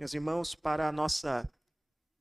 Meus irmãos, para a nossa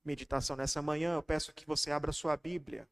meditação nessa manhã, eu peço que você abra sua Bíblia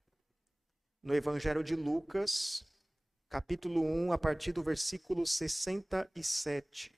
no Evangelho de Lucas, capítulo 1, a partir do versículo 67.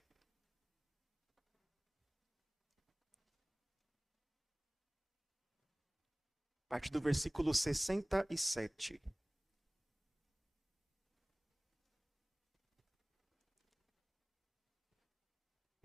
A partir do versículo 67.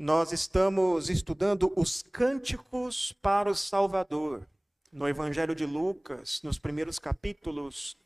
Nós estamos estudando os cânticos para o Salvador. No Evangelho de Lucas, nos primeiros capítulos,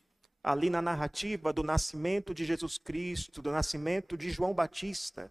ali na narrativa do nascimento de Jesus Cristo, do nascimento de João Batista,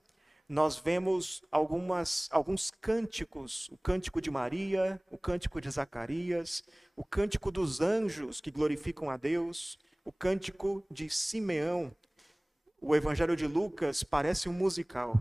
nós vemos algumas, alguns cânticos: o cântico de Maria, o cântico de Zacarias, o cântico dos anjos que glorificam a Deus, o cântico de Simeão. O Evangelho de Lucas parece um musical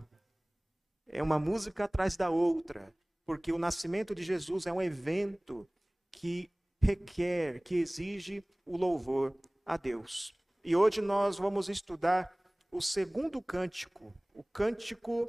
é uma música atrás da outra, porque o nascimento de Jesus é um evento que requer, que exige o louvor a Deus. E hoje nós vamos estudar o segundo cântico, o cântico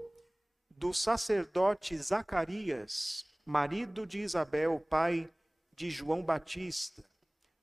do sacerdote Zacarias, marido de Isabel, pai de João Batista,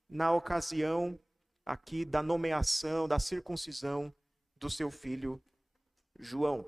na ocasião aqui da nomeação, da circuncisão do seu filho João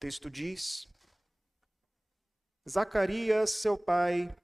texto diz: Zacarias, seu pai,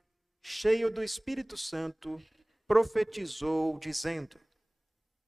cheio do Espírito Santo, profetizou, dizendo: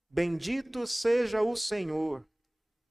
Bendito seja o Senhor,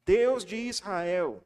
Deus de Israel,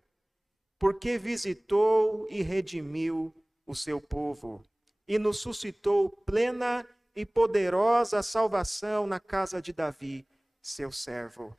porque visitou e redimiu o seu povo e nos suscitou plena e poderosa salvação na casa de Davi, seu servo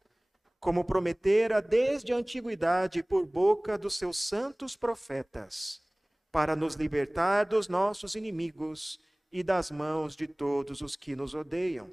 como prometera desde a antiguidade por boca dos seus santos profetas, para nos libertar dos nossos inimigos e das mãos de todos os que nos odeiam,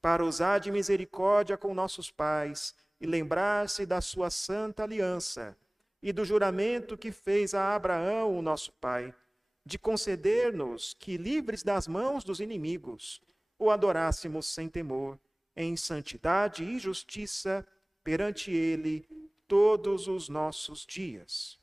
para usar de misericórdia com nossos pais e lembrar-se da sua santa aliança e do juramento que fez a Abraão, o nosso pai, de conceder-nos que, livres das mãos dos inimigos, o adorássemos sem temor, em santidade e justiça perante ele todos os nossos dias.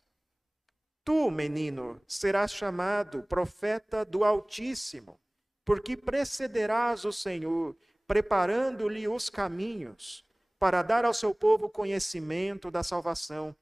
Tu, menino, serás chamado profeta do Altíssimo, porque precederás o Senhor, preparando-lhe os caminhos, para dar ao seu povo conhecimento da salvação,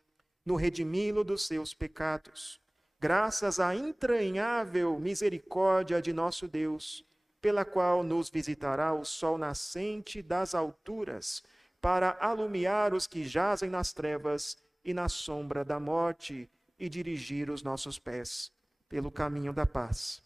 no redimi-lo dos seus pecados, graças à entranhável misericórdia de nosso Deus, pela qual nos visitará o sol nascente das alturas, para alumiar os que jazem nas trevas e na sombra da morte e dirigir os nossos pés pelo caminho da paz.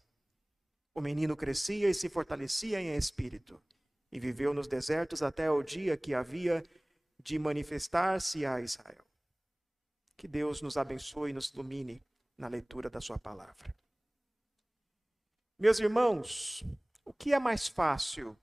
O menino crescia e se fortalecia em espírito, e viveu nos desertos até o dia que havia de manifestar-se a Israel. Que Deus nos abençoe e nos ilumine na leitura da Sua palavra. Meus irmãos, o que é mais fácil?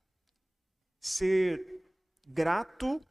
Ser grato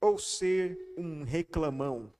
ou ser um reclamão?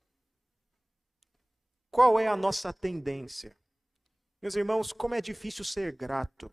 Qual é a nossa tendência? Meus irmãos, como é difícil ser grato.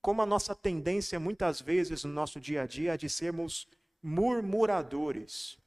Como a nossa tendência, muitas vezes, no nosso dia a dia, é de sermos murmuradores.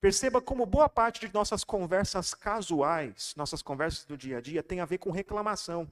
Perceba como boa parte de nossas conversas casuais, nossas conversas do dia a dia, tem a ver com reclamação.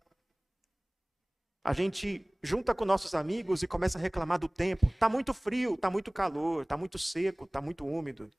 A gente junta com nossos amigos e começa a reclamar do tempo. Está muito frio, está muito calor, está muito seco, está muito úmido.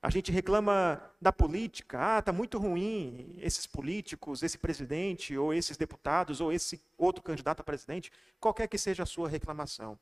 A gente reclama da política. Ah, está muito ruim esses políticos, esse presidente, ou esses deputados, ou esse outro candidato a presidente, qualquer que seja a sua reclamação.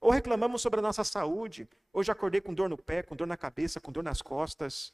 Ou reclamamos sobre a nossa saúde. Hoje acordei com dor no pé, com dor na cabeça, com dor nas costas,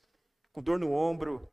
com dor no ombro.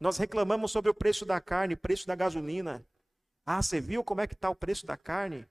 Nós reclamamos sobre o preço da carne, preço da gasolina. Ah, você viu como é que está o preço da carne?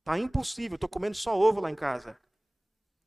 Está impossível, estou comendo só ovo lá em casa.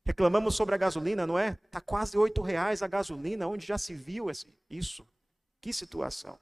Reclamamos sobre a gasolina, não é? Está quase oito reais a gasolina, onde já se viu isso? Que situação.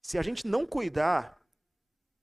Se a gente não cuidar,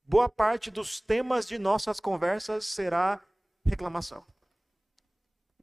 boa parte dos temas de nossas conversas será reclamação.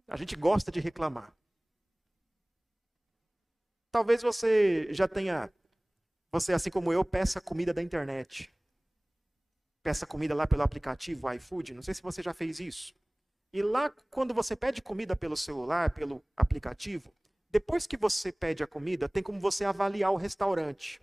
A gente gosta de reclamar. Talvez você já tenha você, assim como eu, peça comida da internet. Peça comida lá pelo aplicativo iFood. Não sei se você já fez isso. E lá, quando você pede comida pelo celular, pelo aplicativo, depois que você pede a comida, tem como você avaliar o restaurante.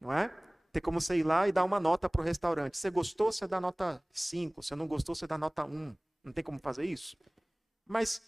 não é? Tem como você ir lá e dar uma nota para o restaurante. Você gostou, você dá nota 5. Se não gostou, você dá nota 1. Não tem como fazer isso? Mas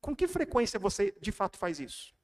com que frequência você de fato faz isso?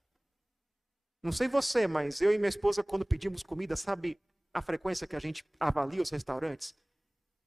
Não sei você, mas eu e minha esposa, quando pedimos comida, sabe a frequência que a gente avalia os restaurantes?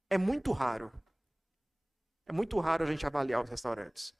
É muito raro. É muito raro a gente avaliar os restaurantes.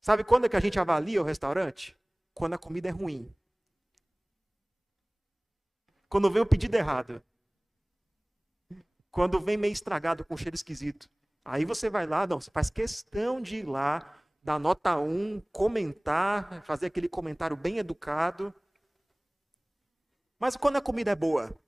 Sabe quando é que a gente avalia o restaurante? Quando a comida é ruim. Quando vem o pedido errado. Quando vem meio estragado, com cheiro esquisito. Aí você vai lá, não, você faz questão de ir lá, dar nota 1, comentar, fazer aquele comentário bem educado. Mas quando a comida é boa,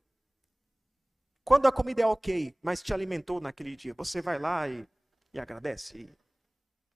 quando a comida é ok, mas te alimentou naquele dia, você vai lá e, e agradece?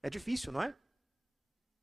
É difícil, não é?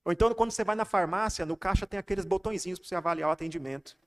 Ou então, quando você vai na farmácia, no caixa tem aqueles botõezinhos para você avaliar o atendimento.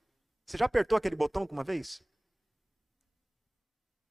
Você já apertou aquele botão alguma vez?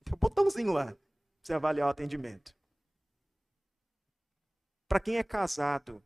Tem um botãozinho lá para você avaliar o atendimento. Para quem é casado, o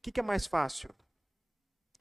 que, que é mais fácil?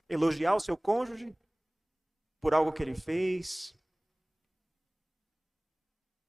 Elogiar o seu cônjuge por algo que ele fez?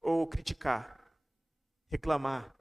Ou criticar, reclamar?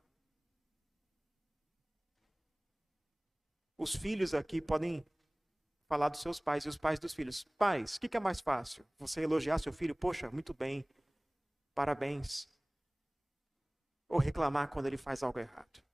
Os filhos aqui podem falar dos seus pais e os pais dos filhos. Pais, o que, que é mais fácil? Você elogiar seu filho? Poxa, muito bem, parabéns. Ou reclamar quando ele faz algo errado?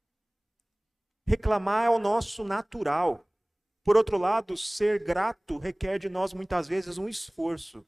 Reclamar é o nosso natural. Por outro lado, ser grato requer de nós muitas vezes um esforço.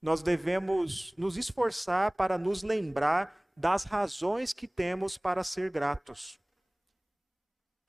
Nós devemos nos esforçar para nos lembrar das razões que temos para ser gratos.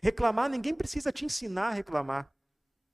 Reclamar, ninguém precisa te ensinar a reclamar.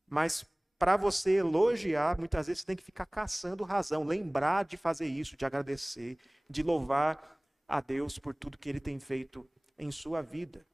Mas para você elogiar, muitas vezes você tem que ficar caçando razão, lembrar de fazer isso, de agradecer, de louvar a Deus por tudo que ele tem feito em sua vida.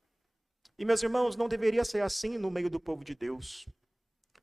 E, meus irmãos, não deveria ser assim no meio do povo de Deus.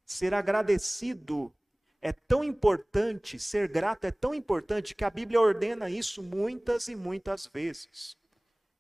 Ser agradecido é tão importante, ser grato é tão importante que a Bíblia ordena isso muitas e muitas vezes.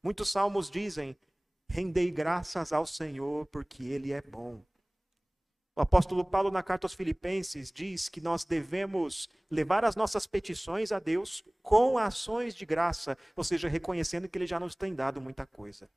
Muitos salmos dizem: rendei graças ao Senhor porque Ele é bom. O apóstolo Paulo, na carta aos Filipenses, diz que nós devemos levar as nossas petições a Deus com ações de graça, ou seja, reconhecendo que Ele já nos tem dado muita coisa.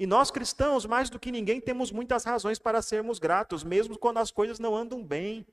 E nós cristãos, mais do que ninguém, temos muitas razões para sermos gratos, mesmo quando as coisas não andam bem,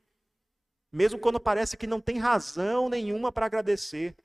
mesmo quando parece que não tem razão nenhuma para agradecer.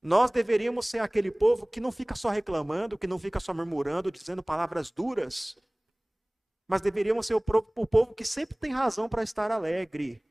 Nós deveríamos ser aquele povo que não fica só reclamando, que não fica só murmurando, dizendo palavras duras, mas deveríamos ser o, povo que sempre tem razão para estar alegre,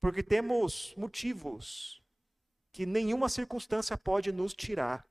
porque temos motivos que nenhuma circunstância pode nos tirar.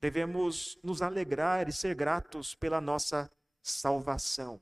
Devemos nos alegrar e ser gratos pela nossa salvação.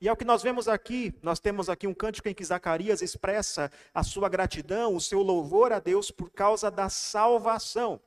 E é o que nós vemos aqui, nós temos aqui um cântico em que Zacarias expressa a sua gratidão, o seu louvor a Deus por causa da salvação.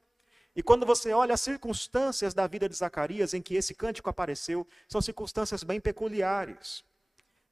E quando você olha as circunstâncias da vida de Zacarias em que esse cântico apareceu, são circunstâncias bem peculiares.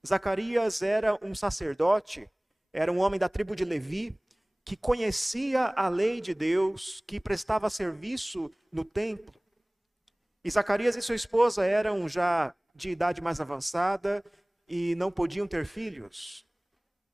Zacarias era um sacerdote, era um homem da tribo de Levi, que conhecia a lei de Deus, que prestava serviço no templo. E Zacarias e sua esposa eram já de idade mais avançada e não podiam ter filhos,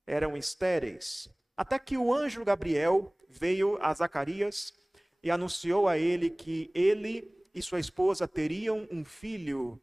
eram estéreis. Até que o anjo Gabriel veio a Zacarias e anunciou a ele que ele e sua esposa teriam um filho,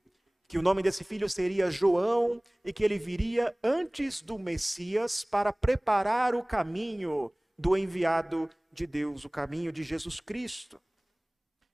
que o nome desse filho seria João e que ele viria antes do Messias para preparar o caminho do enviado de Deus, o caminho de Jesus Cristo.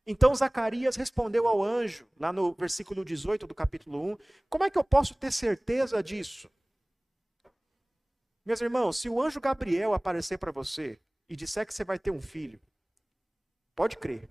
Então Zacarias respondeu ao anjo, lá no versículo 18 do capítulo 1, como é que eu posso ter certeza disso? Meus irmãos, se o anjo Gabriel aparecer para você e disser que você vai ter um filho, pode crer.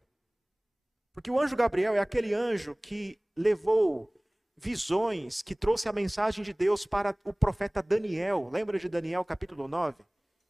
Porque o anjo Gabriel é aquele anjo que levou visões, que trouxe a mensagem de Deus para o profeta Daniel. Lembra de Daniel capítulo 9?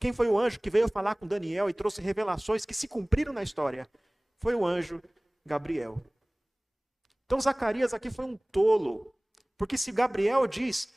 Quem foi o anjo que veio falar com Daniel e trouxe revelações que se cumpriram na história? Foi o anjo Gabriel. Então Zacarias aqui foi um tolo, porque se Gabriel diz,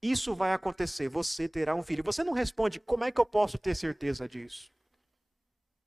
isso vai acontecer, você terá um filho. Você não responde, como é que eu posso ter certeza disso?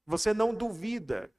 Você não duvida.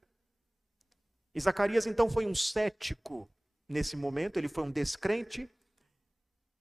E Zacarias então foi um cético nesse momento, ele foi um descrente.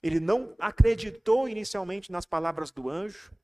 Ele não acreditou inicialmente nas palavras do anjo.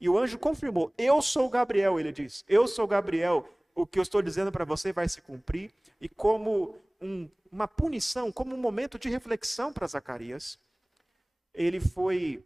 E o anjo confirmou: Eu sou Gabriel, ele diz. Eu sou Gabriel. O que eu estou dizendo para você vai se cumprir. E como um, uma punição, como um momento de reflexão para Zacarias, ele foi,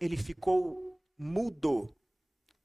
ele ficou mudo.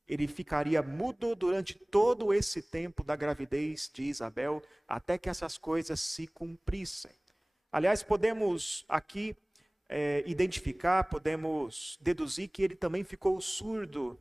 Ele ficaria mudo durante todo esse tempo da gravidez de Isabel, até que essas coisas se cumprissem. Aliás, podemos aqui é, identificar, podemos deduzir que ele também ficou surdo,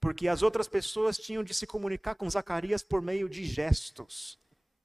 porque as outras pessoas tinham de se comunicar com Zacarias por meio de gestos,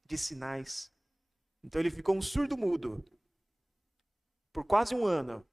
de sinais. Então ele ficou um surdo-mudo por quase um ano,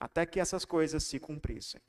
até que essas coisas se cumprissem.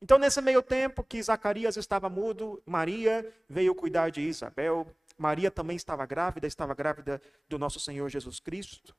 Então, nesse meio tempo que Zacarias estava mudo, Maria veio cuidar de Isabel. Maria também estava grávida, estava grávida do nosso Senhor Jesus Cristo.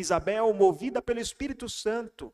Isabel, movida pelo Espírito Santo,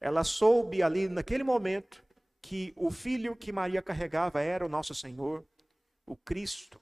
ela soube ali naquele momento que o filho que Maria carregava era o nosso Senhor, o Cristo.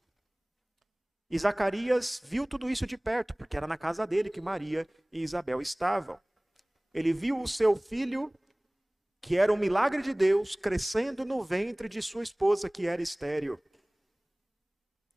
E Zacarias viu tudo isso de perto, porque era na casa dele que Maria e Isabel estavam. Ele viu o seu filho, que era um milagre de Deus, crescendo no ventre de sua esposa, que era estéril.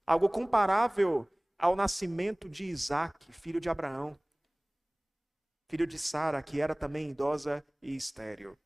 Algo comparável ao nascimento de Isaac, filho de Abraão filho de Sara, que era também idosa e estéril.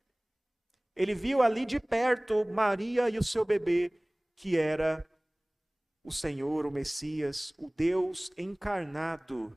Ele viu ali de perto Maria e o seu bebê, que era o Senhor, o Messias, o Deus encarnado.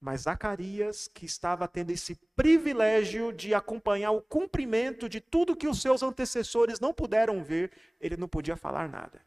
Mas Zacarias, que estava tendo esse privilégio de acompanhar o cumprimento de tudo que os seus antecessores não puderam ver, ele não podia falar nada.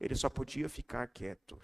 Ele só podia ficar quieto.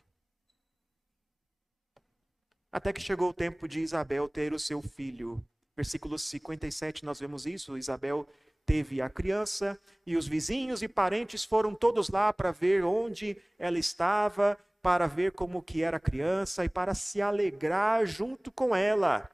Até que chegou o tempo de Isabel ter o seu filho. Versículo 57, nós vemos isso. Isabel teve a criança e os vizinhos e parentes foram todos lá para ver onde ela estava, para ver como que era a criança e para se alegrar junto com ela,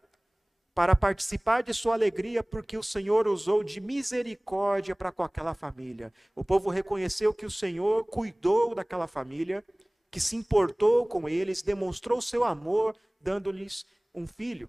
para participar de sua alegria, porque o Senhor usou de misericórdia para com aquela família. O povo reconheceu que o Senhor cuidou daquela família, que se importou com eles, demonstrou seu amor dando-lhes um filho.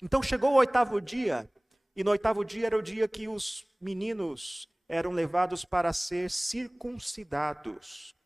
Então chegou o oitavo dia, e no oitavo dia era o dia que os meninos eram levados para ser circuncidados.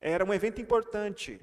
Era um evento importante.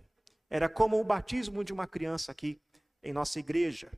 Era como o batismo de uma criança aqui em nossa igreja.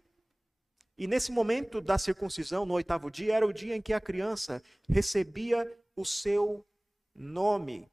E nesse momento da circuncisão, no oitavo dia, era o dia em que a criança recebia o seu nome.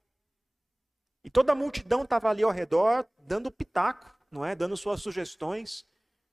E toda a multidão estava ali ao redor, dando pitaco não é? Dando suas sugestões,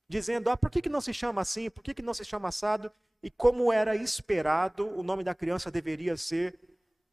dizendo: ah, por que, que não se chama assim? Por que, que não se chama assado? E como era esperado, o nome da criança deveria ser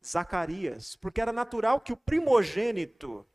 Zacarias, porque era natural que o primogênito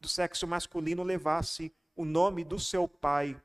do sexo masculino levasse o nome do seu pai,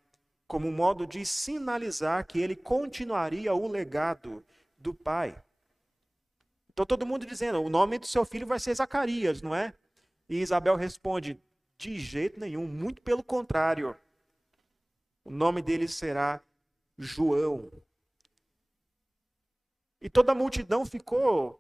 como um modo de sinalizar que ele continuaria o legado do pai. Então todo mundo dizendo: o nome do seu filho vai ser Zacarias, não é? E Isabel responde: de jeito nenhum, muito pelo contrário. O nome dele será João. E toda a multidão ficou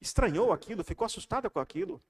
estranhou aquilo, ficou assustada com aquilo.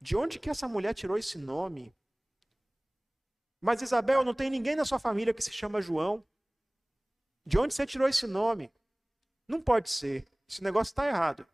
De onde que essa mulher tirou esse nome? Mas Isabel, não tem ninguém na sua família que se chama João. De onde você tirou esse nome? Não pode ser. Esse negócio está errado.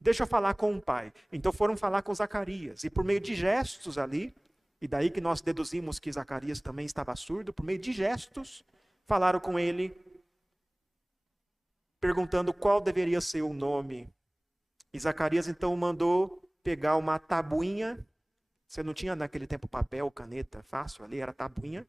Deixa eu falar com o pai. Então foram falar com Zacarias. E por meio de gestos ali, e daí que nós deduzimos que Zacarias também estava surdo, por meio de gestos, falaram com ele, perguntando qual deveria ser o nome. E Zacarias então mandou pegar uma tabuinha. Você não tinha naquele tempo papel, caneta, fácil ali, era tabuinha.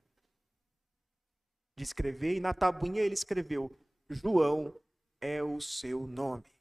De escrever, e na tabuinha ele escreveu: João é o seu nome.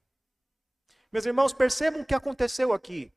Meus irmãos, percebam o que aconteceu aqui.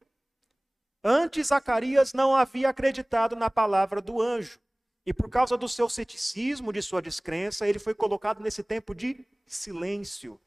Antes, Zacarias não havia acreditado na palavra do anjo. E por causa do seu ceticismo, de sua descrença, ele foi colocado nesse tempo de silêncio,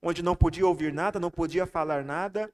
onde não podia ouvir nada, não podia falar nada.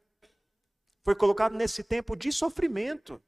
Foi colocado nesse tempo de sofrimento.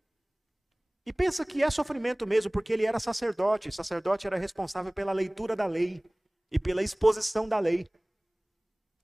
E pensa que é sofrimento mesmo, porque ele era sacerdote. sacerdote era responsável pela leitura da lei e pela exposição da lei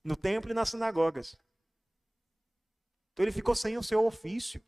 no templo e nas sinagogas. Então ele ficou sem o seu ofício.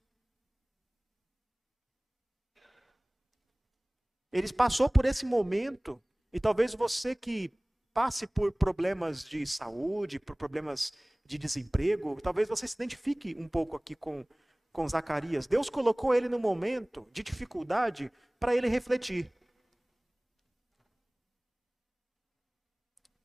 Ele passou por esse momento, e talvez você que passe por problemas de saúde, por problemas de desemprego, talvez você se identifique um pouco aqui com, com Zacarias. Deus colocou ele no momento de dificuldade para ele refletir.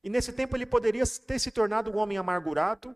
E nesse tempo ele poderia ter se tornado um homem amargurado,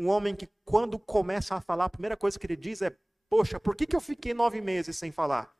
um homem que, quando começa a falar, a primeira coisa que ele diz é: Poxa, por que, que eu fiquei nove meses sem falar?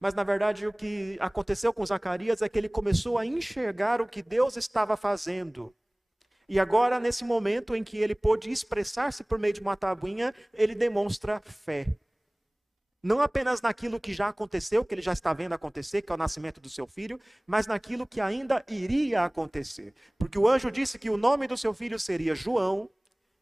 Mas na verdade o que aconteceu com Zacarias é que ele começou a enxergar o que Deus estava fazendo. E agora, nesse momento em que ele pôde expressar-se por meio de uma tabuinha, ele demonstra fé. Não apenas naquilo que já aconteceu, que ele já está vendo acontecer, que é o nascimento do seu filho, mas naquilo que ainda iria acontecer. Porque o anjo disse que o nome do seu filho seria João,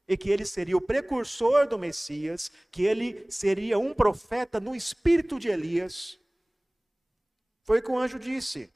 e que ele seria o precursor do Messias, que ele seria um profeta no espírito de Elias. Foi o que o anjo disse.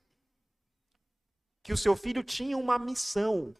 Que o seu filho tinha uma missão.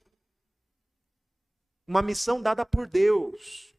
Uma missão dada por Deus.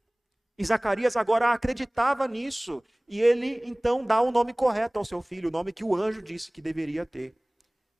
E Zacarias agora acreditava nisso. E ele então dá o nome correto ao seu filho, o nome que o anjo disse que deveria ter.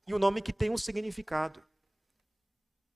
E o nome que tem um significado.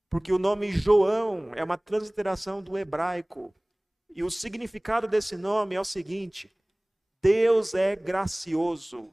Porque o nome João é uma transliteração do hebraico. E o significado desse nome é o seguinte: Deus é gracioso.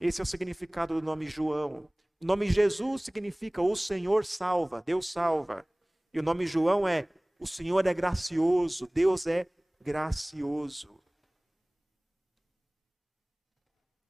Esse é o significado do nome João. O nome Jesus significa o Senhor salva, Deus salva. E o nome João é o Senhor é gracioso, Deus é gracioso.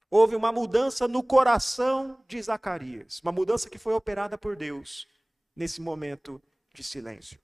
Houve uma mudança no coração de Zacarias, uma mudança que foi operada por Deus nesse momento de silêncio.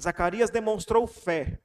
Zacarias demonstrou fé.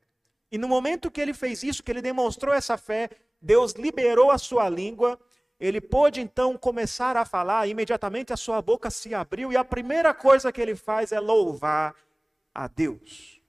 E no momento que ele fez isso, que ele demonstrou essa fé, Deus liberou a sua língua, ele pôde então começar a falar, imediatamente a sua boca se abriu e a primeira coisa que ele faz é louvar a Deus.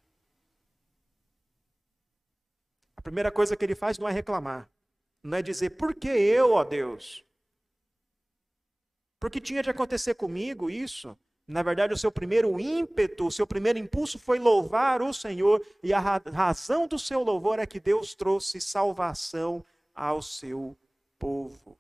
A primeira coisa que ele faz não é reclamar, não é dizer, por que eu, ó Deus? Porque tinha de acontecer comigo isso. Na verdade, o seu primeiro ímpeto, o seu primeiro impulso foi louvar o Senhor, e a razão do seu louvor é que Deus trouxe salvação ao seu povo.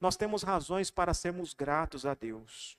Nós temos razões para sermos gratos a Deus.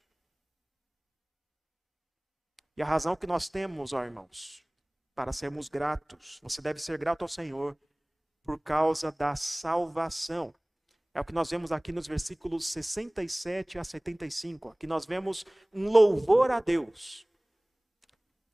E a razão que nós temos, ó irmãos, para sermos gratos, você deve ser grato ao Senhor por causa da salvação. É o que nós vemos aqui nos versículos 67 a 75. Aqui nós vemos um louvor a Deus.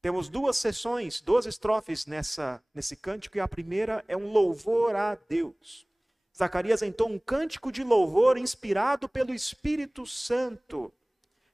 Temos duas sessões, duas estrofes nessa, nesse cântico, e a primeira é um louvor a Deus. Zacarias entrou um cântico de louvor inspirado pelo Espírito Santo.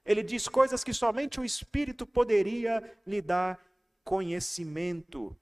Ele diz coisas que somente o Espírito poderia lhe dar conhecimento.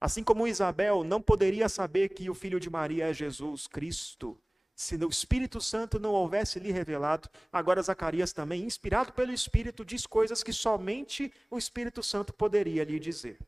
Assim como Isabel não poderia saber que o filho de Maria é Jesus Cristo, se o Espírito Santo não houvesse lhe revelado, agora Zacarias também, inspirado pelo Espírito, diz coisas que somente o Espírito Santo poderia lhe dizer.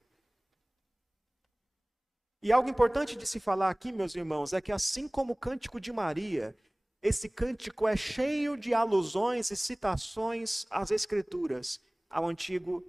E algo importante de se falar aqui, meus irmãos, é que assim como o cântico de Maria, esse cântico é cheio de alusões e citações às Escrituras, ao Antigo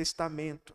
Testamento.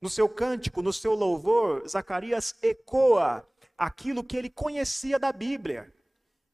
No seu cântico, no seu louvor, Zacarias ecoa aquilo que ele conhecia da Bíblia.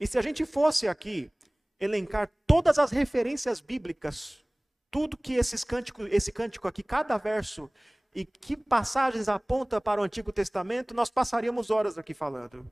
E se a gente fosse aqui elencar todas as referências bíblicas, tudo que esses cântico, esse cântico aqui, cada verso e que passagens aponta para o Antigo Testamento, nós passaríamos horas aqui falando.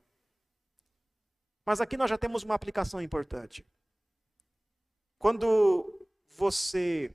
Mas aqui nós já temos uma aplicação importante. Quando você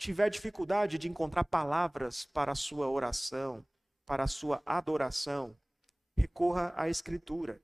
tiver dificuldade de encontrar palavras para a sua oração, para a sua adoração, recorra à Escritura.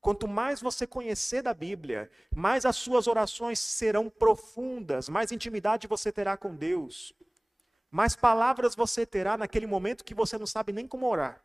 Quanto mais você conhecer da Bíblia, mais as suas orações serão profundas, mais intimidade você terá com Deus, mais palavras você terá naquele momento que você não sabe nem como orar.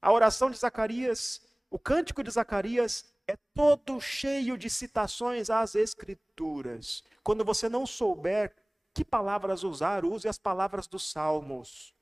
A oração de Zacarias, o cântico de Zacarias é todo cheio de citações às Escrituras. Quando você não souber que palavras usar, use as palavras dos Salmos.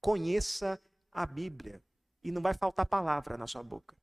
Conheça a Bíblia e não vai faltar palavra na sua boca.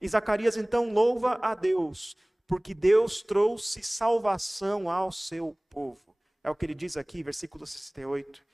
E Zacarias então louva a Deus, porque Deus trouxe salvação ao seu povo. É o que ele diz aqui, versículo 68.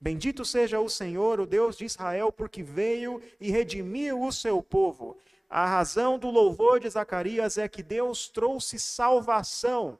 Bendito seja o Senhor, o Deus de Israel, porque veio e redimiu o seu povo. A razão do louvor de Zacarias é que Deus trouxe salvação.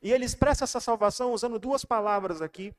E ele expressa essa salvação usando duas palavras aqui.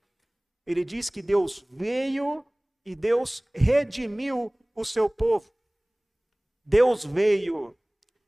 Ele diz que Deus veio e Deus redimiu o seu povo. Deus veio.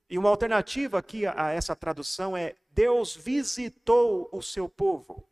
E uma alternativa aqui a essa tradução é Deus visitou o seu povo.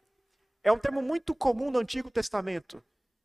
É um termo muito comum no Antigo Testamento,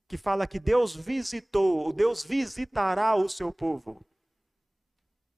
que fala que Deus visitou, Deus visitará o seu povo.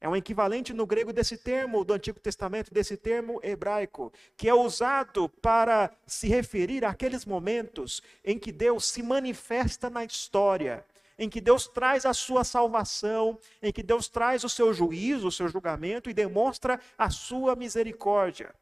É um equivalente no grego desse termo do Antigo Testamento, desse termo hebraico, que é usado para se referir àqueles momentos em que Deus se manifesta na história, em que Deus traz a sua salvação, em que Deus traz o seu juízo, o seu julgamento e demonstra a sua misericórdia.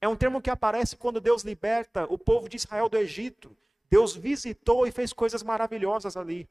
É um termo que aparece quando Deus liberta o povo de Israel do Egito. Deus visitou e fez coisas maravilhosas ali.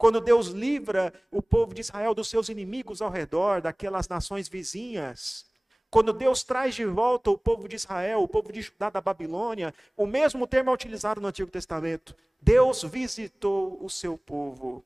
Quando Deus livra o povo de Israel dos seus inimigos ao redor, daquelas nações vizinhas. Quando Deus traz de volta o povo de Israel, o povo de Judá da Babilônia, o mesmo termo é utilizado no Antigo Testamento. Deus visitou o seu povo.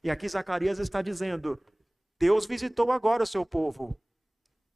E aqui Zacarias está dizendo: Deus visitou agora o seu povo.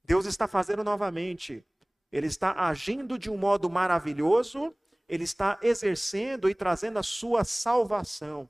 Deus está fazendo novamente. Ele está agindo de um modo maravilhoso, ele está exercendo e trazendo a sua salvação.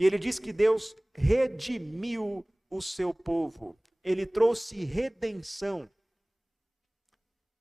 E ele diz que Deus redimiu o seu povo. Ele trouxe redenção.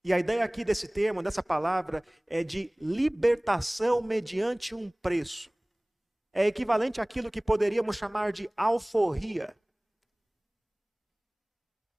E a ideia aqui desse termo, dessa palavra, é de libertação mediante um preço. É equivalente àquilo que poderíamos chamar de alforria.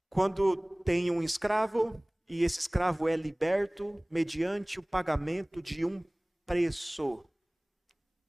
Quando tem um escravo e esse escravo é liberto mediante o pagamento de um preço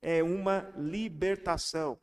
é uma libertação.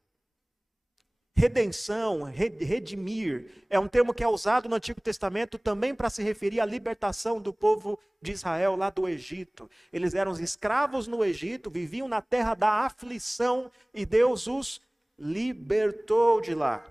Redenção, redimir, é um termo que é usado no Antigo Testamento também para se referir à libertação do povo de Israel lá do Egito. Eles eram escravos no Egito, viviam na terra da aflição e Deus os libertou de lá.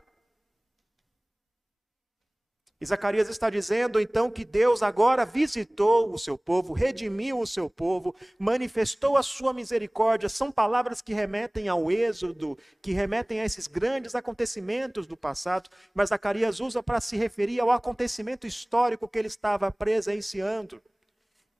E Zacarias está dizendo então que Deus agora visitou o seu povo, redimiu o seu povo, manifestou a sua misericórdia. São palavras que remetem ao êxodo, que remetem a esses grandes acontecimentos do passado, mas Zacarias usa para se referir ao acontecimento histórico que ele estava presenciando.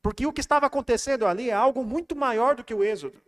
Porque o que estava acontecendo ali é algo muito maior do que o êxodo.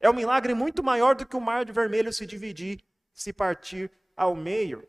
É um milagre muito maior do que o mar de vermelho se dividir, se partir ao meio.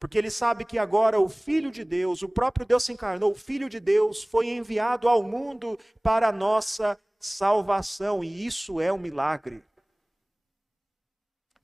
Porque ele sabe que agora o Filho de Deus, o próprio Deus se encarnou, o Filho de Deus foi enviado ao mundo para a nossa salvação, e isso é um milagre.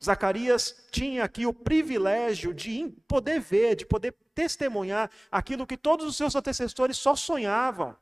Zacarias tinha aqui o privilégio de poder ver, de poder testemunhar aquilo que todos os seus antecessores só sonhavam,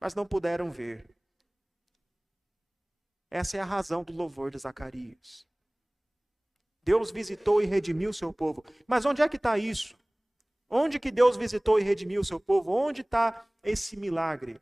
mas não puderam ver. Essa é a razão do louvor de Zacarias. Deus visitou e redimiu o seu povo. Mas onde é que está isso? Onde que Deus visitou e redimiu o seu povo? Onde está esse milagre?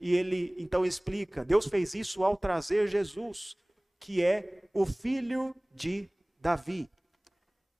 E ele então explica: Deus fez isso ao trazer Jesus, que é o filho de Davi.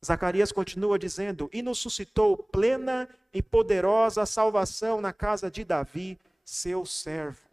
Zacarias continua dizendo: E nos suscitou plena e poderosa salvação na casa de Davi, seu servo.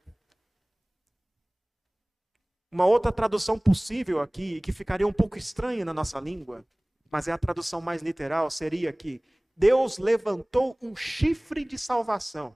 Uma outra tradução possível aqui, que ficaria um pouco estranha na nossa língua, mas é a tradução mais literal, seria que Deus levantou um chifre de salvação.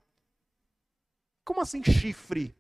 Como assim chifre?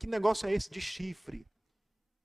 Que negócio é esse de chifre?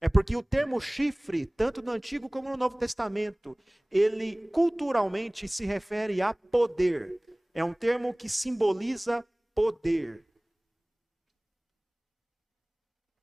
É porque o termo chifre, tanto no Antigo como no Novo Testamento, ele culturalmente se refere a poder. É um termo que simboliza poder.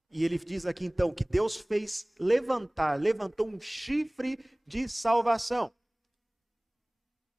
E ele diz aqui então que Deus fez levantar, levantou um chifre de salvação.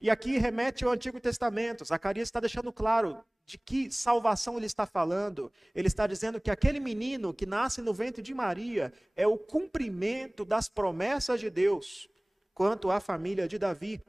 E aqui remete ao Antigo Testamento. Zacarias está deixando claro de que salvação ele está falando. Ele está dizendo que aquele menino que nasce no ventre de Maria é o cumprimento das promessas de Deus quanto à família de Davi.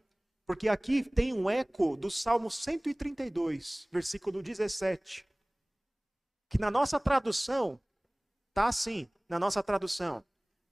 Porque aqui tem um eco do Salmo 132, versículo 17. Que na nossa tradução Está assim na nossa tradução.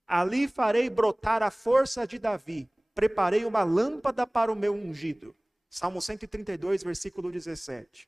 Ali farei brotar a força de Davi. Preparei uma lâmpada para o meu ungido. Salmo 132, versículo 17.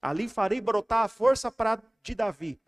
Ali farei brotar a força pra, de Davi.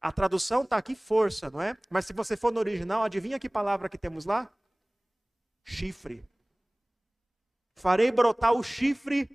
A tradução está aqui força, não é? Mas se você for no original, adivinha que palavra que temos lá? Chifre. Farei brotar o chifre,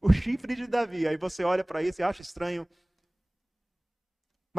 o chifre de Davi. Aí você olha para isso e acha estranho.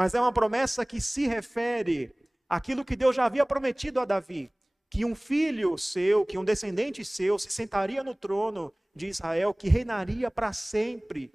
Mas é uma promessa que se refere àquilo que Deus já havia prometido a Davi, que um filho seu, que um descendente seu se sentaria no trono de Israel, que reinaria para sempre.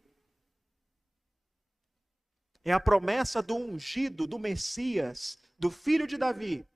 É a promessa do ungido, do Messias, do filho de Davi.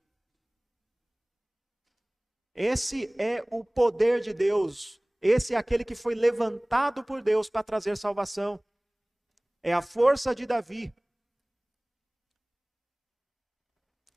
Esse é o poder de Deus. Esse é aquele que foi levantado por Deus para trazer salvação. É a força de Davi.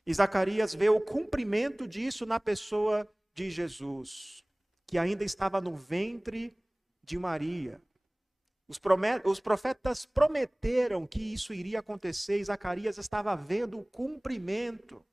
E Zacarias vê o cumprimento disso na pessoa de Jesus, que ainda estava no ventre de Maria. Os, os profetas prometeram que isso iria acontecer e Zacarias estava vendo o cumprimento.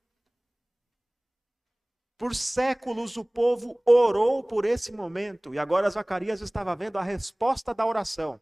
Por séculos o povo orou por esse momento e agora Zacarias estava vendo a resposta da oração.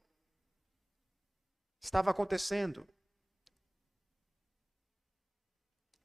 Estava acontecendo.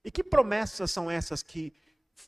E que promessas são essas que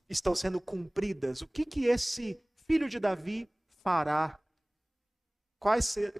estão sendo cumpridas? O que que esse filho de Davi fará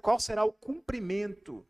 qual será o cumprimento.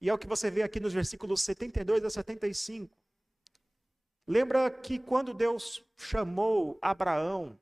E é o que você vê aqui nos versículos 72 a 75. Lembra que quando Deus chamou Abraão,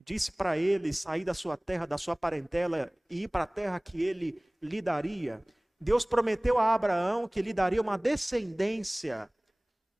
disse para ele sair da sua terra, da sua parentela e ir para a terra que ele lhe daria. Deus prometeu a Abraão que lhe daria uma descendência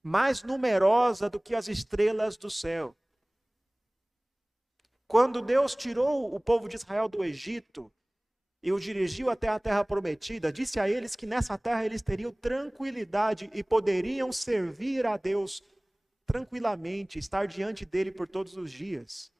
mais numerosa do que as estrelas do céu. Quando Deus tirou o povo de Israel do Egito, e o dirigiu até a terra prometida, disse a eles que nessa terra eles teriam tranquilidade e poderiam servir a Deus tranquilamente, estar diante dele por todos os dias.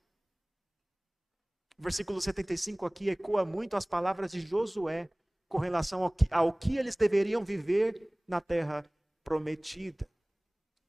O versículo 75 aqui ecoa muito as palavras de Josué com relação ao que, ao que eles deveriam viver na terra prometida.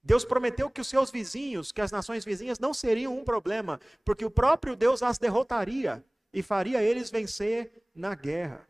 Deus prometeu que os seus vizinhos, que as nações vizinhas não seriam um problema, porque o próprio Deus as derrotaria e faria eles vencer na guerra.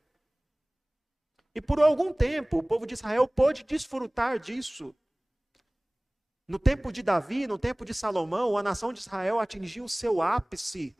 E por algum tempo o povo de Israel pôde desfrutar disso. No tempo de Davi, no tempo de Salomão, a nação de Israel atingiu o seu ápice,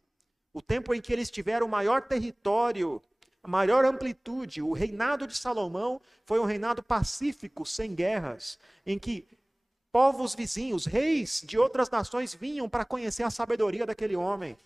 o tempo em que eles tiveram o maior território, a maior amplitude. O reinado de Salomão foi um reinado pacífico, sem guerras, em que povos vizinhos, reis de outras nações vinham para conhecer a sabedoria daquele homem.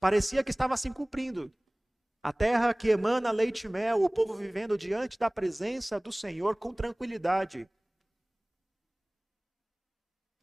Parecia que estava se cumprindo. A terra que emana leite e mel, o povo vivendo diante da presença do Senhor com tranquilidade.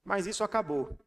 Mas isso acabou.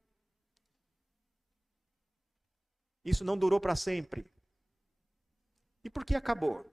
Isso não durou para sempre. E por que acabou?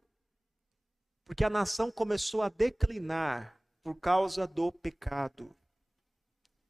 Porque a nação começou a declinar por causa do pecado.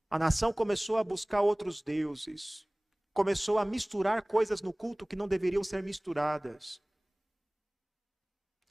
A nação começou a buscar outros deuses começou a misturar coisas no culto que não deveriam ser misturadas.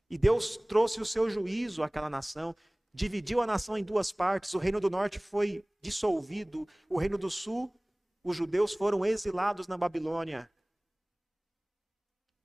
E Deus trouxe o seu juízo àquela nação, dividiu a nação em duas partes. O reino do norte foi dissolvido, o reino do sul, os judeus foram exilados na Babilônia.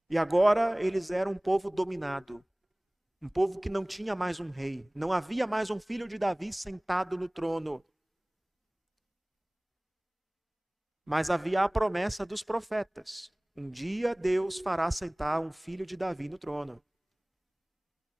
E agora eles eram um povo dominado, um povo que não tinha mais um rei, não havia mais um filho de Davi sentado no trono. Mas havia a promessa dos profetas: um dia Deus fará sentar um filho de Davi no trono.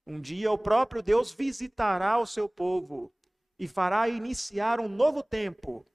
Um dia o próprio Deus visitará o seu povo e fará iniciar um novo tempo.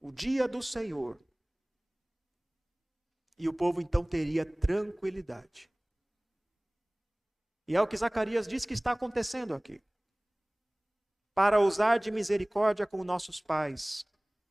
O dia do Senhor. E o povo então teria tranquilidade. E é o que Zacarias diz que está acontecendo aqui. Para usar de misericórdia com nossos pais,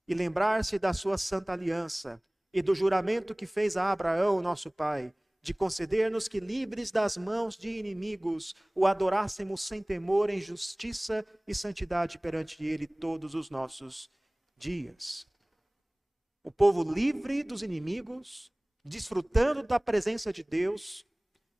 e lembrar-se da sua santa aliança e do juramento que fez a Abraão, nosso pai, de conceder-nos que, livres das mãos de inimigos, o adorássemos sem temor, em justiça e santidade perante Ele todos os nossos dias. O povo livre dos inimigos, desfrutando da presença de Deus,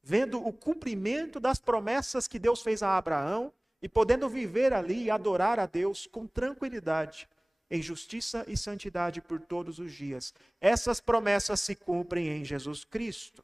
vendo o cumprimento das promessas que Deus fez a Abraão e podendo viver ali e adorar a Deus com tranquilidade em justiça e santidade por todos os dias. Essas promessas se cumprem em Jesus Cristo.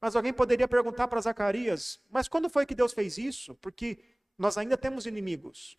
Mas alguém poderia perguntar para Zacarias: mas quando foi que Deus fez isso? Porque nós ainda temos inimigos.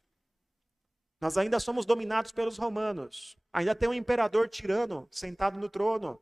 Nós ainda somos dominados pelos romanos. Ainda tem um imperador tirano sentado no trono.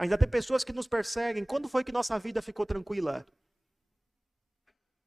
Ainda tem pessoas que nos perseguem. Quando foi que nossa vida ficou tranquila?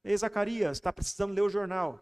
Ei, Zacarias, está precisando ler o jornal.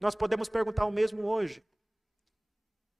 Nós podemos perguntar o mesmo hoje.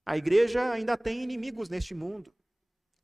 A igreja ainda tem inimigos neste mundo.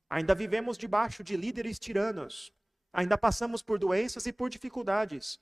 Ainda vivemos debaixo de líderes tiranos. Ainda passamos por doenças e por dificuldades.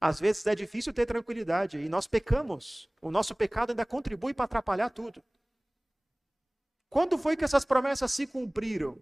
Às vezes é difícil ter tranquilidade e nós pecamos. O nosso pecado ainda contribui para atrapalhar tudo. Quando foi que essas promessas se cumpriram?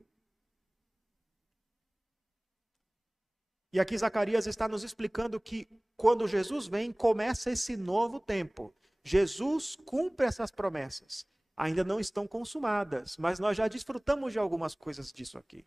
E aqui Zacarias está nos explicando que quando Jesus vem, começa esse novo tempo. Jesus cumpre essas promessas. Ainda não estão consumadas, mas nós já desfrutamos de algumas coisas disso aqui.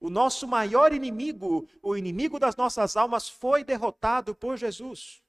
O nosso maior inimigo, o inimigo das nossas almas, foi derrotado por Jesus.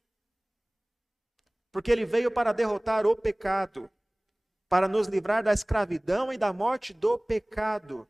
Porque ele veio para derrotar o pecado, para nos livrar da escravidão e da morte do pecado.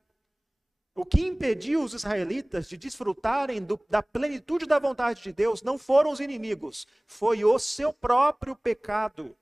O que impediu os israelitas de desfrutarem do, da plenitude da vontade de Deus não foram os inimigos, foi o seu próprio pecado.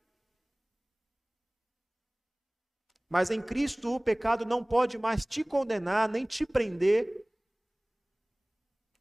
Mas em Cristo o pecado não pode mais te condenar, nem te prender.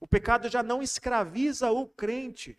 O pecado já não escraviza o crente.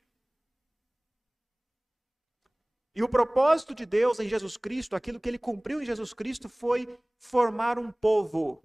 E o propósito de Deus em Jesus Cristo, aquilo que ele cumpriu em Jesus Cristo, foi formar um povo,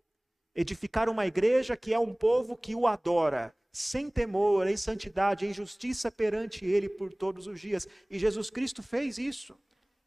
edificar uma igreja que é um povo que o adora, sem temor, em santidade, em justiça perante ele por todos os dias. E Jesus Cristo fez isso.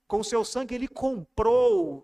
Com seu sangue, ele comprou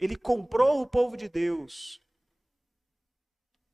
ele comprou o povo de Deus.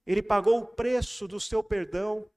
Ele pagou o preço do seu perdão,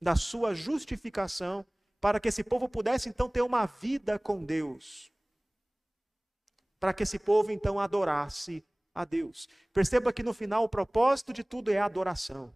da sua justificação, para que esse povo pudesse então ter uma vida com Deus. Para que esse povo então adorasse a Deus. Perceba que no final o propósito de tudo é a adoração.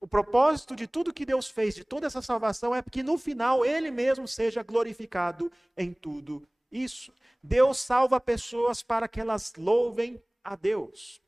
O propósito de tudo que Deus fez, de toda essa salvação, é que no final Ele mesmo seja glorificado em tudo isso. Deus salva pessoas para que elas louvem a Deus.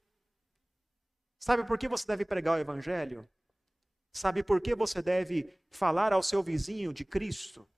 Sabe por que você deve pregar o Evangelho? Sabe por que você deve falar ao seu vizinho de Cristo?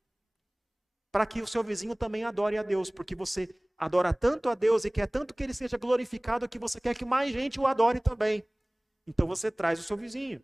Para que o seu vizinho também adore a Deus, porque você adora tanto a Deus e quer tanto que ele seja glorificado que você quer que mais gente o adore também. Então você traz o seu vizinho.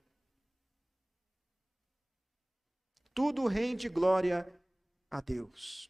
Tudo rende glória a Deus.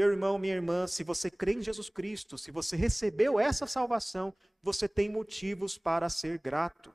Meu irmão, minha irmã, se você crê em Jesus Cristo, se você recebeu essa salvação, você tem motivos para ser grato.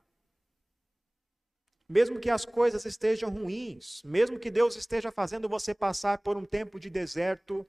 Mesmo que as coisas estejam ruins, mesmo que Deus esteja fazendo você passar por um tempo de deserto,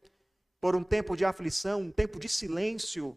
por um tempo de aflição, um tempo de silêncio,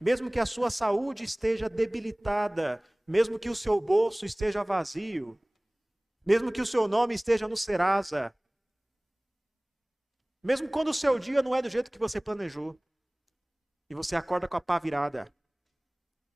mesmo que a sua saúde esteja debilitada, mesmo que o seu bolso esteja vazio, mesmo que o seu nome esteja no Serasa, mesmo quando o seu dia não é do jeito que você planejou. E você acorda com a pá virada.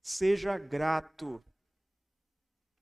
Seja grato.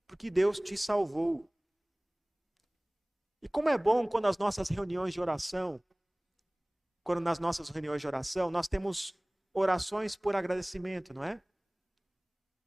Porque Deus te salvou. E como é bom quando as nossas reuniões de oração, quando nas nossas reuniões de oração, nós temos orações por agradecimento, não é?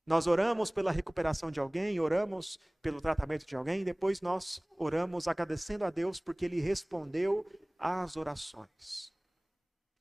Nós oramos pela recuperação de alguém, oramos pelo tratamento de alguém, depois nós oramos agradecendo a Deus porque Ele respondeu às orações.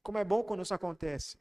Como é bom quando isso acontece.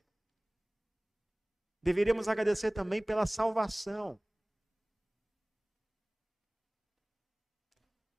Deveríamos agradecer também pela salvação.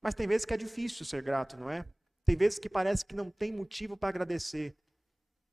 Mas tem vezes que é difícil ser grato, não é? Tem vezes que parece que não tem motivo para agradecer.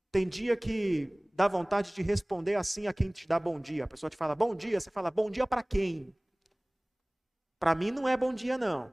Tem dia que dá vontade de responder assim a quem te dá bom dia. A pessoa te fala bom dia, você fala bom dia para quem? Para mim não é bom dia, não.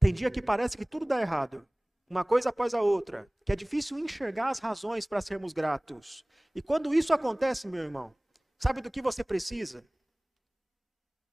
Tem dia que parece que tudo dá errado, uma coisa após a outra, que é difícil enxergar as razões para sermos gratos. E quando isso acontece, meu irmão, sabe do que você precisa?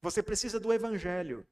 Você precisa do Evangelho.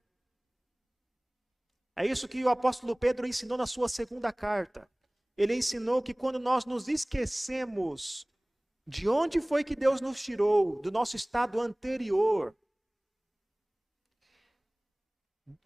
É isso que o apóstolo Pedro ensinou na sua segunda carta ele ensinou que quando nós nos esquecemos de onde foi que Deus nos tirou, do nosso estado anterior,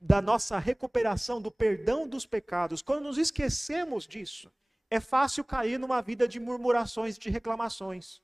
da nossa recuperação, do perdão dos pecados, quando nos esquecemos disso é fácil cair numa vida de murmurações, de reclamações.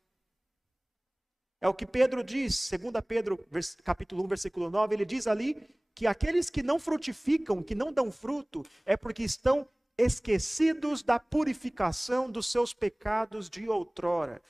É o que Pedro diz, 2 Pedro, capítulo 1, versículo 9, ele diz ali que aqueles que não frutificam, que não dão fruto, é porque estão esquecidos da purificação dos seus pecados de outrora.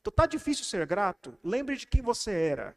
Então tá difícil ser grato? Lembre de quem você era.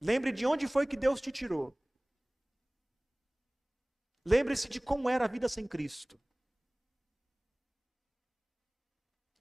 Lembre de onde foi que Deus te tirou. Lembre-se de como era a vida sem Cristo.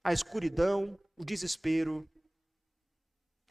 A escuridão, o desespero,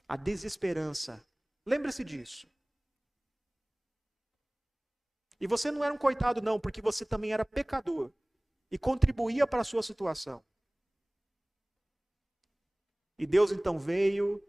a desesperança. Lembre-se disso. E você não era um coitado, não, porque você também era pecador e contribuía para a sua situação. E Deus então veio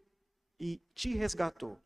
e te resgatou.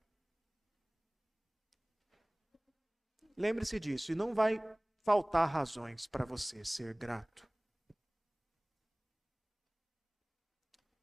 Lembre-se disso, e não vai faltar razões para você ser grato.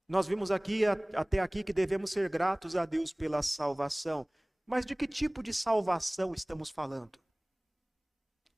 Nós vimos aqui até aqui que devemos ser gratos a Deus pela salvação. Mas de que tipo de salvação estamos falando?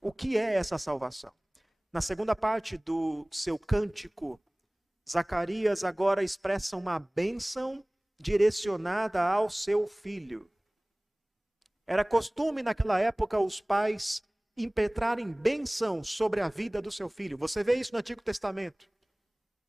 O que é essa salvação? Na segunda parte do seu cântico, Zacarias agora expressa uma bênção direcionada ao seu filho. Era costume naquela época os pais impetrarem bênção sobre a vida do seu filho. Você vê isso no Antigo Testamento.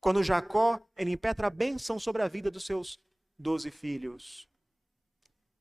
Quando Jacó, ele impetra a bênção sobre a vida dos seus doze filhos.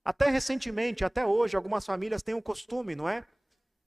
Até recentemente, até hoje, algumas famílias têm o um costume, não é?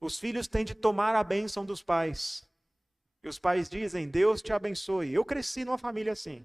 Os filhos têm de tomar a bênção dos pais. E os pais dizem, Deus te abençoe. Eu cresci numa família assim.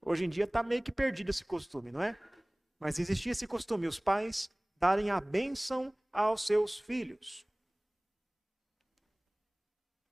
Hoje em dia está meio que perdido esse costume, não é? Mas existia esse costume, os pais darem a bênção aos seus filhos.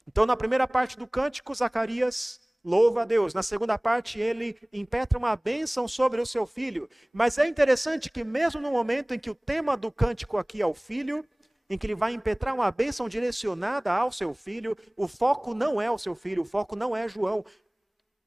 Então, na primeira parte do cântico, Zacarias louva a Deus. Na segunda parte, ele impetra uma bênção sobre o seu filho. Mas é interessante que, mesmo no momento em que o tema do cântico aqui é o filho, em que ele vai impetrar uma bênção direcionada ao seu filho, o foco não é o seu filho, o foco não é João.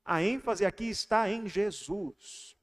A ênfase aqui está em Jesus.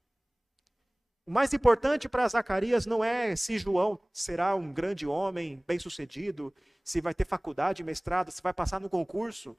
O mais importante para Zacarias não é se João será um grande homem, bem-sucedido, se vai ter faculdade, mestrado, se vai passar no concurso.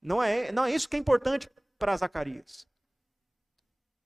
Não é, não é isso que é importante para Zacarias.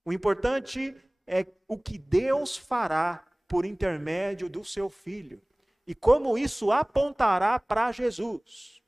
O importante é o que Deus fará por intermédio do seu filho e como isso apontará para Jesus.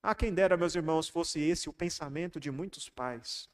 A quem dera, meus irmãos, fosse esse o pensamento de muitos pais.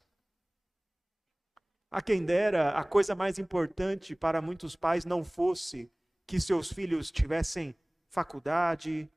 A quem dera a coisa mais importante para muitos pais não fosse que seus filhos tivessem faculdade,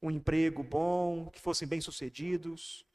um emprego bom, que fossem bem-sucedidos,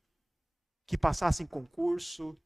que passassem concurso.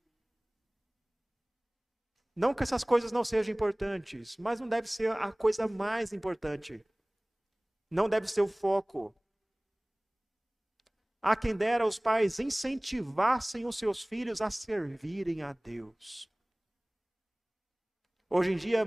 Não que essas coisas não sejam importantes, mas não deve ser a coisa mais importante. Não deve ser o foco. Há quem dera os pais incentivassem os seus filhos a servirem a Deus. Hoje em dia,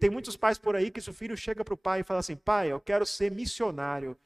tem muitos pais por aí que se o filho chega para o pai e fala assim: pai, eu quero ser missionário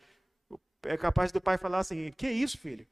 é capaz do pai falar assim: Que isso, filho?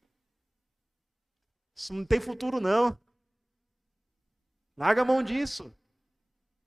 Isso não tem futuro, não. Larga a mão disso.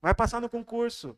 Vai passar no concurso.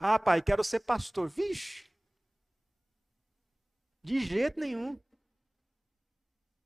Ah, pai, quero ser pastor. Vixe! De jeito nenhum.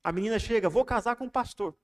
A menina chega, vou casar com um pastor.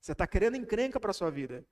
Você está querendo encrenca para a sua vida.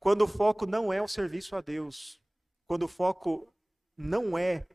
Quando o foco não é o serviço a Deus, quando o foco não é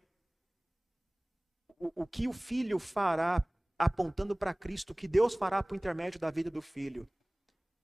o, o que o filho fará apontando para Cristo, o que Deus fará por intermédio da vida do filho,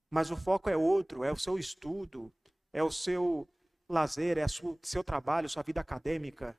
mas o foco é outro, é o seu estudo, é o seu lazer, é o seu trabalho, sua vida acadêmica.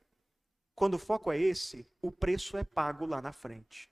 Quando o foco é esse, o preço é pago lá na frente.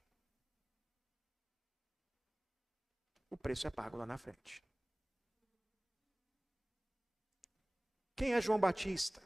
O preço é pago lá na frente. Quem é João Batista?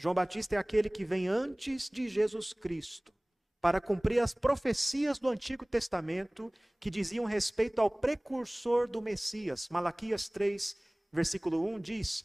João Batista é aquele que vem antes de Jesus Cristo para cumprir as profecias do Antigo Testamento que diziam respeito ao precursor do Messias. Malaquias 3, versículo 1 diz: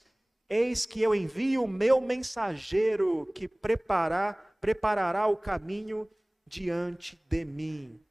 Eis que eu envio o meu mensageiro que preparar, preparará o caminho diante de mim.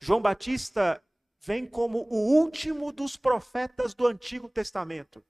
João Batista vem como o último dos profetas do Antigo Testamento.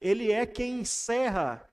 Ele é quem encerra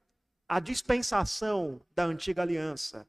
a dispensação da antiga aliança.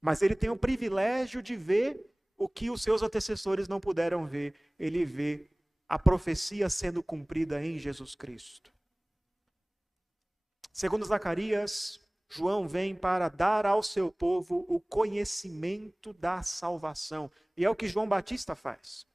Mas ele tem o privilégio de ver o que os seus antecessores não puderam ver. Ele vê a profecia sendo cumprida em Jesus Cristo. Segundo Zacarias, João vem para dar ao seu povo o conhecimento da salvação. E é o que João Batista faz.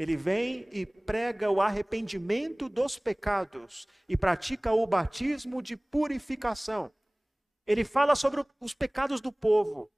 Ele vem e prega o arrependimento dos pecados e pratica o batismo de purificação. Ele fala sobre os pecados do povo.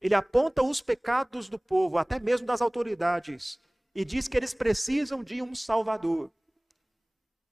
Ele aponta os pecados do povo, até mesmo das autoridades, e diz que eles precisam de um Salvador.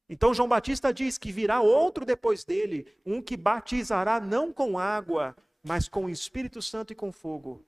Então João Batista diz que virá outro depois dele, um que batizará não com água, mas com o Espírito Santo e com fogo.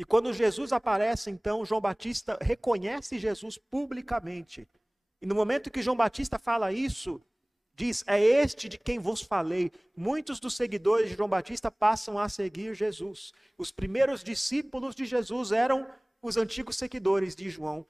E quando Jesus aparece, então, João Batista reconhece Jesus publicamente. E no momento que João Batista fala isso, diz: É este de quem vos falei. Muitos dos seguidores de João Batista passam a seguir Jesus. Os primeiros discípulos de Jesus eram os antigos seguidores de João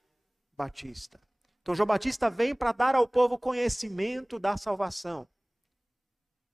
Batista. Então, João Batista vem para dar ao povo conhecimento da salvação.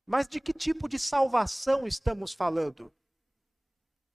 Mas de que tipo de salvação estamos falando?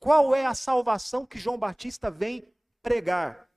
Qual é a salvação que João Batista vem pregar?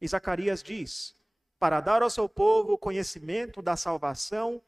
E Zacarias diz: para dar ao seu povo o conhecimento da salvação,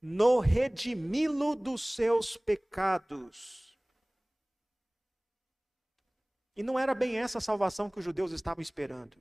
no redimi-lo dos seus pecados. E não era bem essa salvação que os judeus estavam esperando.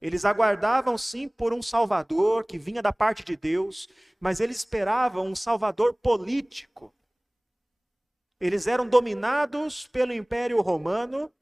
Eles aguardavam sim por um Salvador que vinha da parte de Deus, mas eles esperavam um Salvador político. Eles eram dominados pelo Império Romano,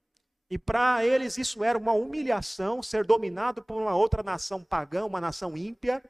e para eles isso era uma humilhação, ser dominado por uma outra nação pagã, uma nação ímpia.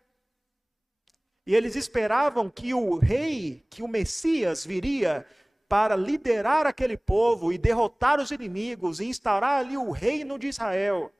E eles esperavam que o rei, que o Messias viria para liderar aquele povo e derrotar os inimigos e instaurar ali o reino de Israel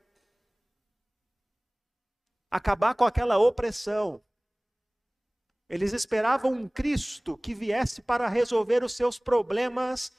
acabar com aquela opressão. Eles esperavam um Cristo que viesse para resolver os seus problemas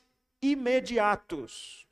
imediatos.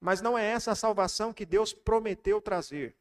Mas não é essa a salvação que Deus prometeu trazer.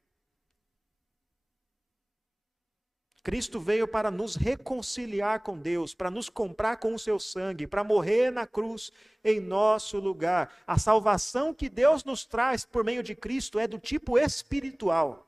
Cristo veio para nos reconciliar com Deus, para nos comprar com o seu sangue, para morrer na cruz em nosso lugar. A salvação que Deus nos traz por meio de Cristo é do tipo espiritual.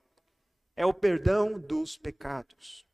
É o perdão dos pecados.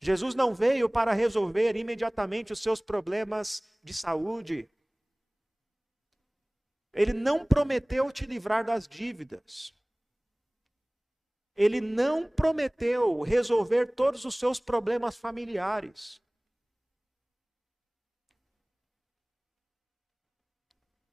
Jesus não veio para resolver imediatamente os seus problemas de saúde. Ele não prometeu te livrar das dívidas ele não prometeu resolver todos os seus problemas familiares.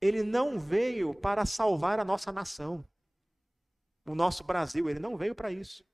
Ele não veio para salvar a nossa nação, o nosso Brasil, ele não veio para isso.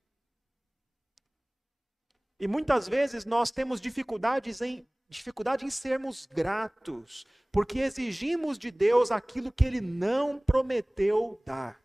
E muitas vezes nós temos dificuldades em dificuldade em sermos gratos, porque exigimos de Deus aquilo que ele não prometeu dar.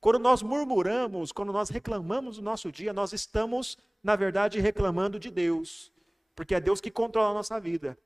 Quando nós murmuramos, quando nós reclamamos do nosso dia, nós estamos, na verdade, reclamando de Deus, porque é Deus que controla a nossa vida.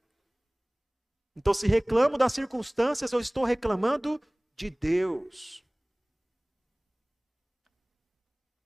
Então, se reclamo das circunstâncias, eu estou reclamando de Deus.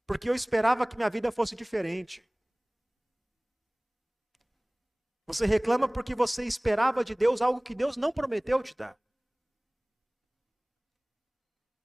Porque eu esperava que minha vida fosse diferente. Você reclama porque você esperava de Deus algo que Deus não prometeu te dar.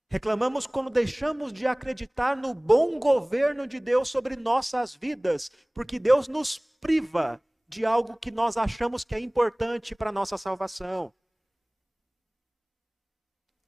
Reclamamos quando deixamos de acreditar no bom governo de Deus sobre nossas vidas, porque Deus nos priva de algo que nós achamos que é importante para a nossa salvação.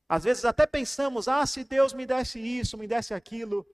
Às vezes até pensamos, ah, se Deus me desse isso, me desse aquilo.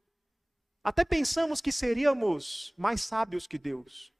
Até pensamos que seríamos mais sábios que Deus.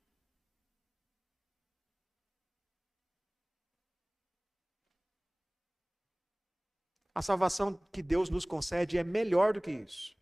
A salvação que Deus nos concede é melhor do que isso.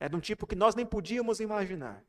É de um tipo que nós nem podíamos imaginar.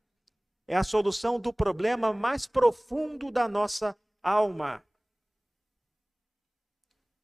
É a solução do problema mais profundo da nossa alma.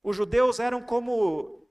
Os judeus eram como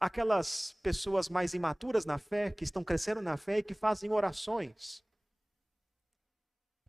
aquelas pessoas mais imaturas na fé, que estão crescendo na fé e que fazem orações.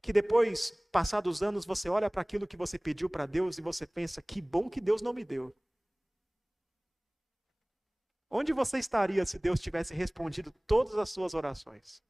que depois, passados os anos, você olha para aquilo que você pediu para Deus e você pensa: que bom que Deus não me deu. Onde você estaria se Deus tivesse respondido todas as suas orações?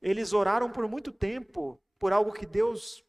Eles oraram por muito tempo por algo que Deus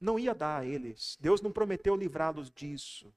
não ia dar a eles. Deus não prometeu livrá-los disso.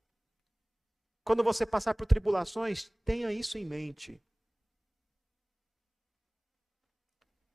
Quando você passar por tribulações, tenha isso em mente.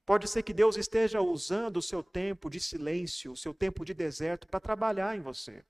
Pode ser que Deus esteja usando o seu tempo de silêncio, o seu tempo de deserto, para trabalhar em você.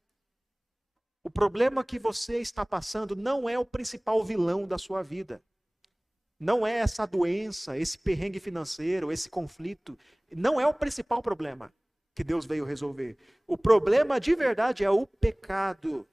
O problema que você está passando não é o principal vilão da sua vida. Não é essa doença, esse perrengue financeiro, esse conflito. Não é o principal problema que Deus veio resolver. O problema de verdade é o pecado.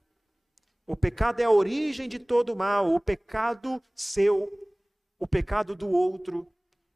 O pecado é a origem de todo mal. O pecado seu, o pecado do outro,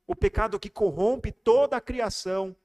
o pecado que corrompe toda a criação.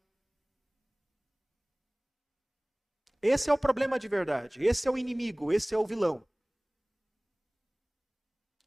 Esse é o problema de verdade. Esse é o inimigo, esse é o vilão.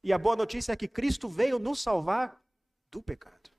E a boa notícia é que Cristo veio nos salvar do pecado.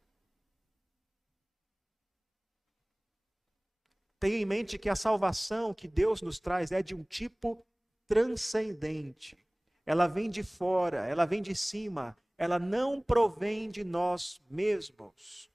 Tenha em mente que a salvação que Deus nos traz é de um tipo transcendente. Ela vem de fora, ela vem de cima, ela não provém de nós mesmos.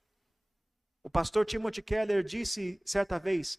O pastor Timothy Keller disse certa vez: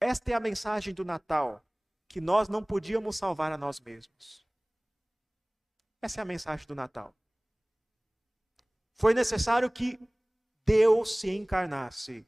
esta é a mensagem do Natal, que nós não podíamos salvar a nós mesmos. Essa é a mensagem do Natal. Foi necessário que Deus se encarnasse.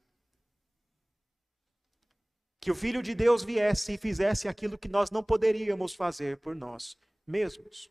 Que o Filho de Deus viesse e fizesse aquilo que nós não poderíamos fazer por nós mesmos.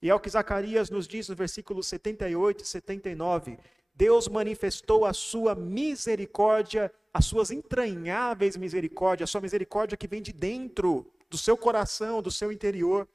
E é o que Zacarias nos diz no versículo 78 e 79. Deus manifestou a sua misericórdia, as suas entranháveis misericórdias, a sua misericórdia que vem de dentro do seu coração, do seu interior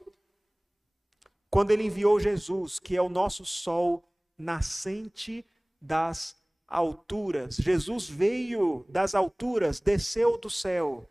quando ele enviou Jesus, que é o nosso sol nascente das alturas. Jesus veio das alturas, desceu do céu.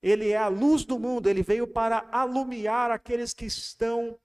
Ele é a luz do mundo, ele veio para alumiar aqueles que estão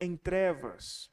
em trevas.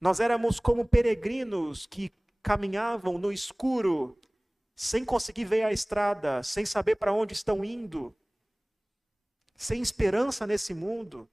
Nós éramos como peregrinos que caminhavam no escuro, sem conseguir ver a estrada, sem saber para onde estão indo sem esperança nesse mundo.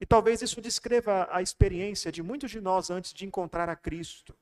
E talvez isso descreva a experiência de muitos de nós antes de encontrar a Cristo.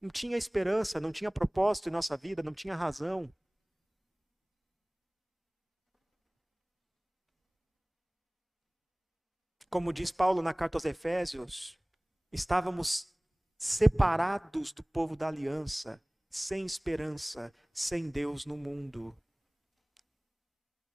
Não tinha esperança, não tinha propósito em nossa vida, não tinha razão. Como diz Paulo na carta aos Efésios, estávamos separados do povo da aliança, sem esperança, sem Deus no mundo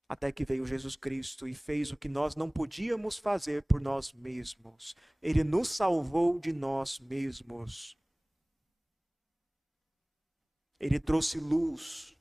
até que veio Jesus Cristo e fez o que nós não podíamos fazer por nós mesmos. Ele nos salvou de nós mesmos. Ele trouxe luz.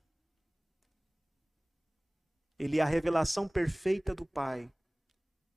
Ele é a revelação perfeita do Pai.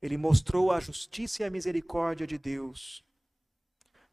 Ele mostrou a justiça e a misericórdia de Deus.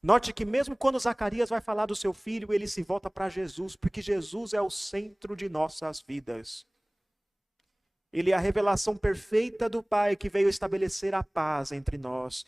Note que, mesmo quando Zacarias vai falar do seu filho, ele se volta para Jesus, porque Jesus é o centro de nossas vidas. Ele é a revelação perfeita do Pai que veio estabelecer a paz entre nós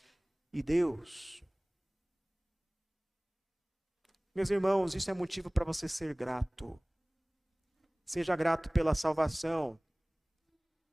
e Deus. Meus irmãos, isso é motivo para você ser grato. Seja grato pela salvação.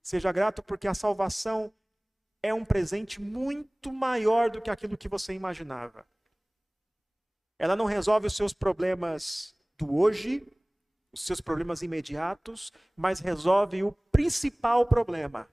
Seja grato porque a salvação é um presente muito maior do que aquilo que você imaginava. Ela não resolve os seus problemas do hoje, os seus problemas imediatos, mas resolve o principal problema,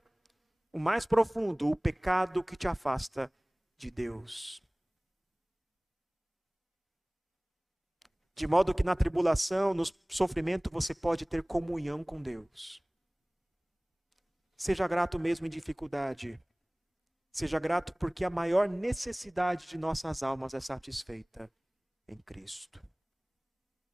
o mais profundo, o pecado que te afasta de Deus. De modo que na tribulação, no sofrimento, você pode ter comunhão com Deus. Seja grato mesmo em dificuldade. Seja grato porque a maior necessidade de nossas almas é satisfeita em Cristo.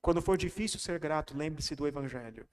Quando for difícil ser grato, lembre-se do Evangelho.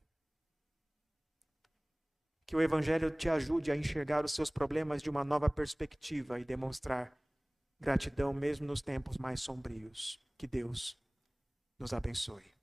Que o Evangelho te ajude a enxergar os seus problemas de uma nova perspectiva e demonstrar gratidão mesmo nos tempos mais sombrios. Que Deus nos abençoe.